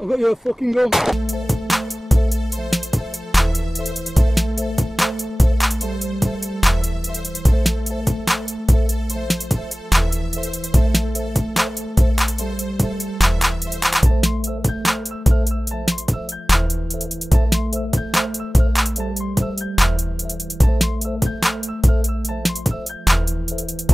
I've got your fucking gun.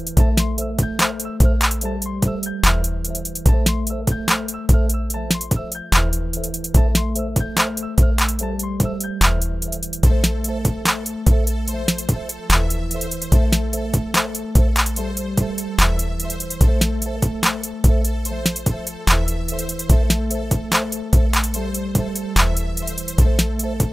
Bye.